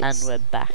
Yes. And we're back.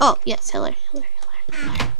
Oh, yes, hello, hello, hello.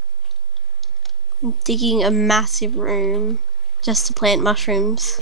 I'm digging a massive room just to plant mushrooms.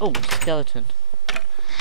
Oh, skeleton.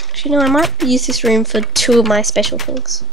Actually, no, I might use this room for two of my special things.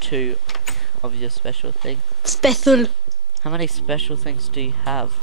Two of your special things. Special. How many special things do you have?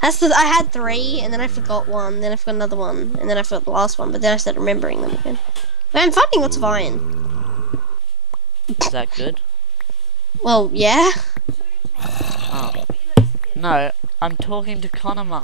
That's the. I had three, and then I forgot one. Then I forgot another one, and then I forgot the last one. But then I started remembering them again. But I'm finding lots of iron. Is that good? Well, yeah. Oh. No, I'm talking to Connor.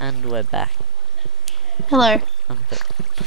And we're back. Hello.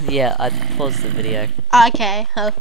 Yeah, I paused the video. Okay. Oh.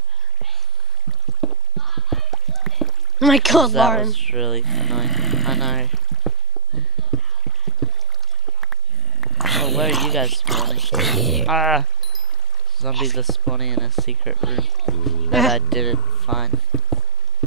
Oh my God, that Lauren. was really annoying. I know. Oh, where are you guys spawning? Ah! Zombies are spawning in a secret room that I didn't find.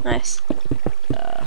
Nice. Uh,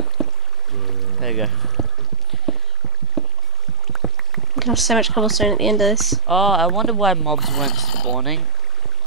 there you go. We can have so much cobblestone at the end of this. Oh, I wonder why mobs weren't spawning.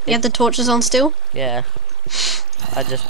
You have the torches on still? Yeah. I just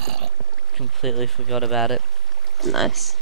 completely forgot about it. Nice.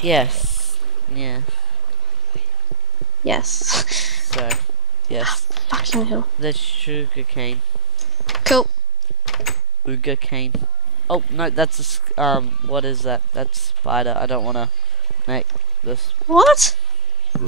Yes. Yeah. Yes. So, yes. Fucking hell. There's sugar cane. Cool. Uga cane. Oh, no, that's a, um, what is that? That's spider. I don't want to make this. What? Uh,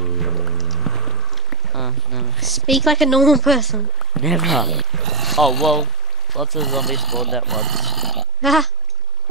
no. Speak like a normal person. Never. Oh, well, lots of zombies spawned at once.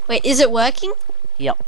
Wait, is it working? Yep.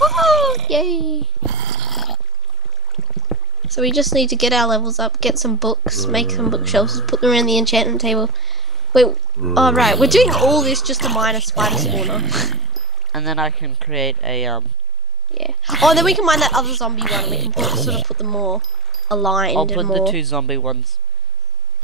Oh, yay. So we just need to get our levels up, get some books, make some bookshelves, put them around the enchantment table. Wait, oh right, we're doing all this just to mine a spider spawner. And then I can create a, um, yeah. Oh, then we can mine that other zombie one and we can put, sort of put them more aligned I'll put more. the two zombie ones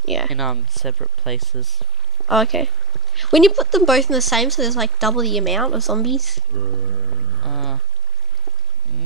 Yeah. in, um, separate places. Oh, okay. When you put them both in the same, so there's like double the amount of zombies. Uh,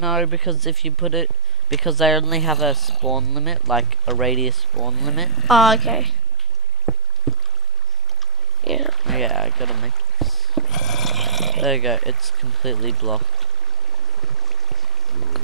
no, because if you put it, because they only have a spawn limit, like a radius spawn limit. Oh, okay. Yeah. Yeah, I gotta make this. There you go, it's completely blocked.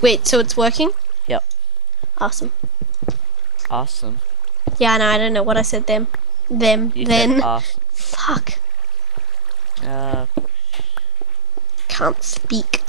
Wait, so it's working? Yep. Awesome. Awesome. Yeah, no, I don't know what I said them. Them. You then. awesome. Fuck. Uh, Can't speak.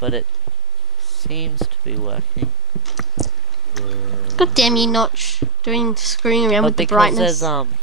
But it seems to be working. God damn you, Notch. Doing screwing around But with the because brightness. there's um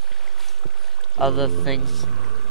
other things,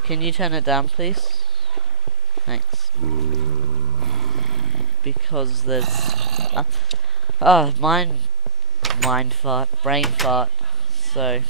can you turn it down, please? Thanks. Because there's uh, oh mind mind fart, brain fart. So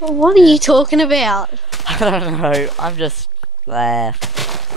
What are you talking about? I don't know. I'm just there.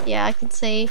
Yeah, I can see.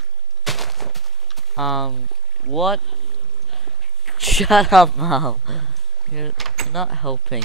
Um, what? Shut up, Mom. You're not helping.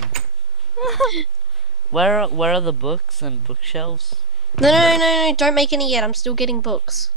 where are, where are the books and bookshelves? No, no, no, no, no, don't make any yet. I'm still getting books.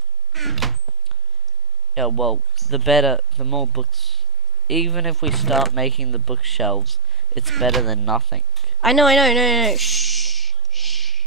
Yeah, well, the better, the more books. Even if we start making the bookshelves, it's better than nothing. I know, I know, no, no, no. Shh. Shh.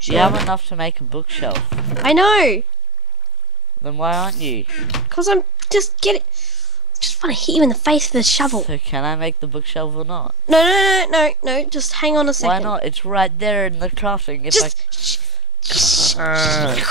Do you have enough to make a bookshelf? I know. Then why aren't you? Because I'm just getting. Just want to hit you in the face with a shovel. So can I make the bookshelf or not? No, no, no, no, no. Just hang on a second. Why not? It's right there in the crafting. If Just. I.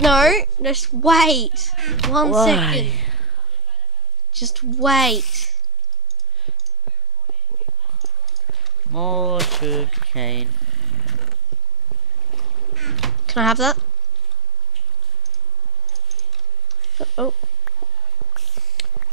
No, just wait. One Why? second. Just wait. More sugar cane. Can I have that? Oh,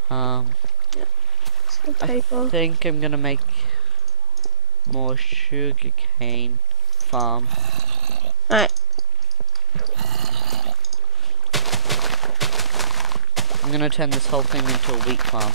Um, some I think I'm gonna make more sugar cane farm. Alright. I'm gonna turn this whole thing into a wheat farm.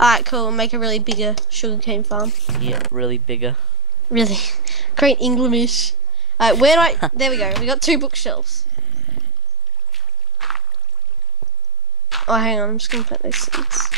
Alright, cool. We'll Make a really bigger sugarcane farm. Yeah, really bigger. Really. Great English. Alright, where do I. there we go. We got two bookshelves. Oh, hang on. I'm just gonna put those seeds.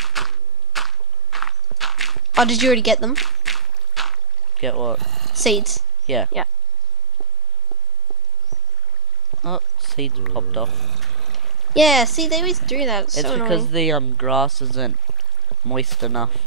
Oh, did you already get them? Get what? Seeds. Yeah. Yeah. Oh, seeds popped off. Yeah, see, they always do that. It's, It's so because annoying. the um grass isn't moist enough.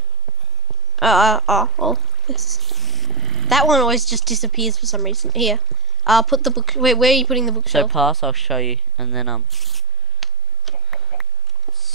Uh, uh, oh, well, this. That one always just disappears for some reason. Here, I'll put the book. Wait, where are you putting the bookshelf? So pass, I'll show you, and then um.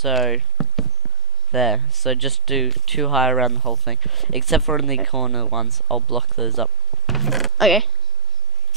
So. There. So just do too high around the whole thing, except for in the corner ones. I'll block those up. Okay,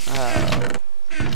Uh,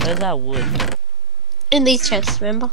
where's our wood? in these chests, remember?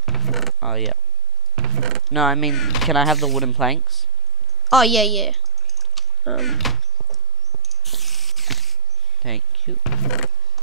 Oh yeah. No, I mean, can I have the wooden planks? Oh yeah, yeah. Um, Thank you.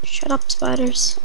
shut up, spiders.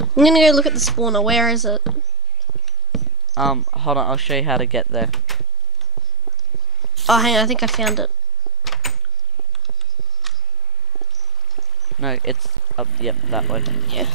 I'm gonna go look at the spawner. Where is it? Um, hold on, I'll show you how to get there. Oh, hang on, I think I found it. No, it's up. Yep, that way. Yeah.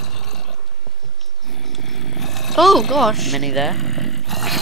Oh gosh. Mini there.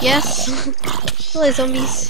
Yes. Hello, zombies.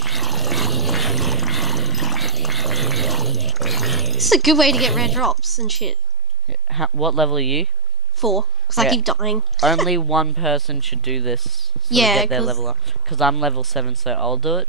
This is a good way to get rare drops and shit. Ha- what level are you? Four, because I keep dying. Only one person should do this. So Yeah, get their level up. Because I'm level 7, so I'll do it.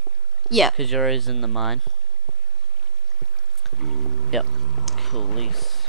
Yeah. Because you're always in the mine. Yep. Police.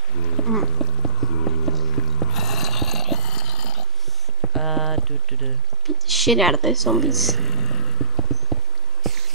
Uh, do, do, do. Beat the shit out of those zombies.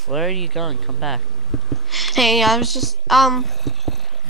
Where are you going? Come back. Hey, I was just um.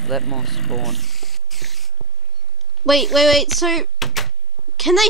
Let more spawn. Wait, wait, wait. So, can they,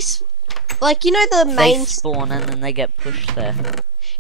like, you know the main, s- spawn and then they get pushed there.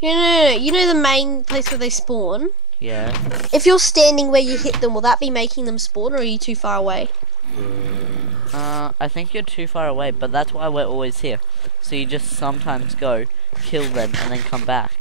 you know, you know the main place where they spawn. Yeah. If you're standing where you hit them, will that be making them spawn, or are you too far away? Uh, I think you're too far away, but that's why we're always here. So you just sometimes go, kill them, and then come back.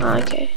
Ah, okay.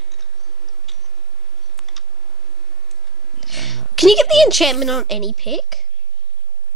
Can you get the enchantment on any pick?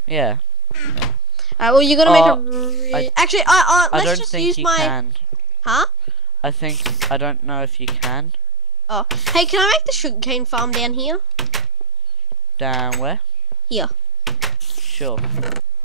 Yeah. Uh, well, you're gonna make Uh, a. Re- I- Actually, uh, uh, let's don't just think use you my. can. Huh? I think I don't know if you can. Oh, hey, can I make the sugarcane farm down here? Down where? Here. Sure.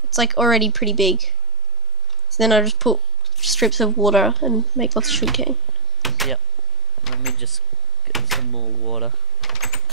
It's like already pretty big. So then I just put strips of water and make lots of sugarcane. Yep. Let me just get some more water.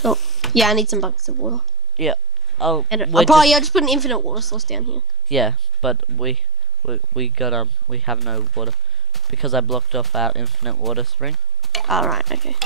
Oh, yeah, I need some buckets of water. Yeah. Oh, And I'll probably just- I'll just put an infinite water source down here. Yeah, but we, we we got um we have no water because I blocked off our infinite water spring. Alright, okay.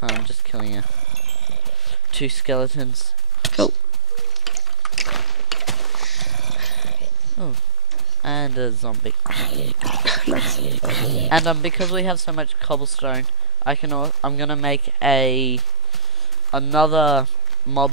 I'm just killing you. Two skeletons. Cool. Oh, and a zombie. And um, because we have so much cobblestone, I can. I'm gonna make a another mob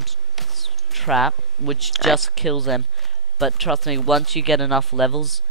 trap, which just kills them. But trust me, once you get enough levels,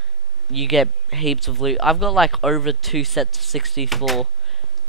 you get heaps of loot. I've got like over two sets of 64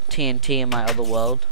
TNT in my other world.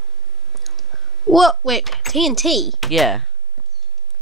What? Wait, TNT? Yeah.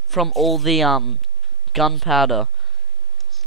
From all the um gunpowder.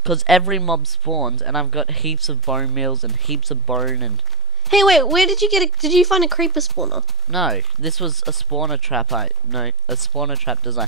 Cause every mob spawns, and I've got heaps of bone meals and heaps of bone and Hey, wait, where did you get a. Did you find a creeper spawner? No, this was a spawner trap. I no, a spawner trap design.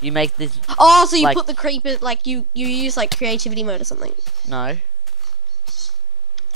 You make this. Oh, so you Like- put the creeper. Like, you, you use, like, creativity mode or something. No,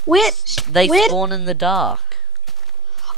Where. they Where- spawn in the dark.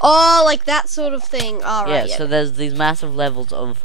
Oh, like that sort of thing. Oh, yeah, right, yeah. so there's these massive levels of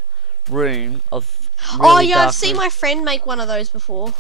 room of. Oh, really oh, yeah, I've seen room. my friend make one of those before.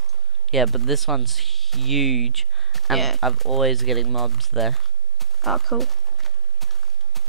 Yeah, but this one's huge, and Yeah. I'm always getting mobs there. Oh, cool.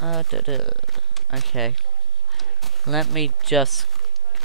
Uh, duh, duh. Okay. Let me just.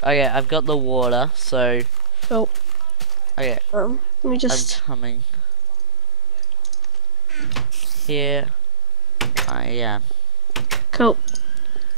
Okay, I've got the water, so. Cool. Okay, Um, let me just. I'm coming. Here I am. Cool.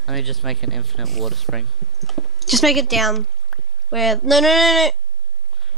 Let me just make an infinite water spring. Just make it down. Where? No, no, no,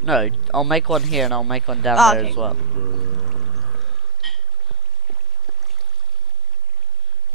no. No, I'll make one here and I'll make one down Oh, there okay. as well.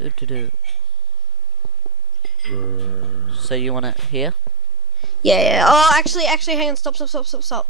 Do, do, do. So you want it here? Yeah, yeah. Oh, actually, actually, hang on. Stop, stop, stop, stop, stop.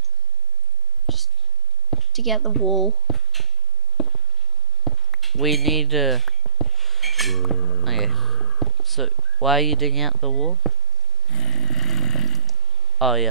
Just to get the wall. We need uh, to. Okay. So, why are you digging out the wall? Oh, yeah.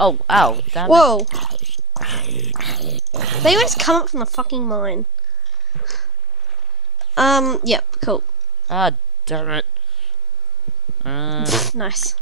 Oh, ow. Damn it. Whoa. They always come up from the fucking mine. Um, yep, cool. Ah, damn it. Uh, nice.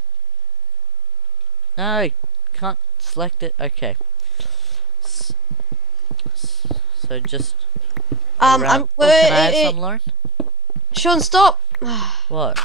no, can't select it. Okay. S- s- So just Um, around- I'm. oh, Wait, can I have some, Lauren? Sean, stop. What?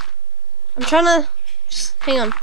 I'm trying to. Just hang on.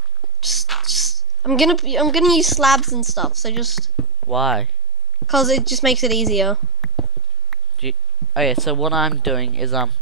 Just, just. I'm gonna. I'm gonna use slabs and stuff. So just, Why? cause it just makes it easier. Okay, so what I'm doing is um,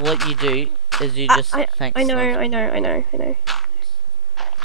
what you do is you I- just I, thanks. I know. Lauren. I know. I know. I know.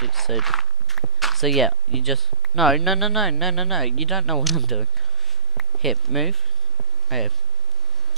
Do- So, so yeah, you just no, no, no, no, no, no, no. You don't know what I'm doing. Here, move. Okay.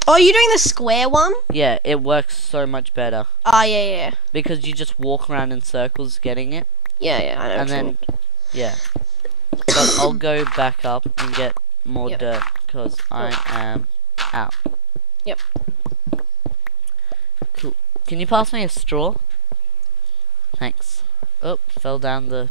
Oh, you're doing the square one? Yeah, it works so much better Ah, yeah, yeah, yeah. because you just walk around in circles getting it, Yeah, yeah. I know. and then mean. yeah. But I'll go back up and get more Yep. dirt because I am out. Yep. Cool. Can you pass me a straw? Thanks. Oh, fell down the.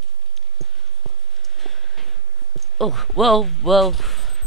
Oh, well, well,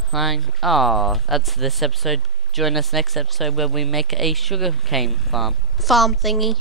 fine. Ah, that's this episode. Join us next episode where we make a sugarcane farm. farm thingy.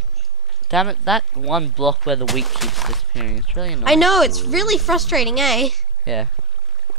Damn it, that one block where the wheat keeps disappearing. It's really annoying. I know it's really frustrating, eh? Yeah.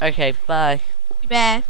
Okay, bye. Bear.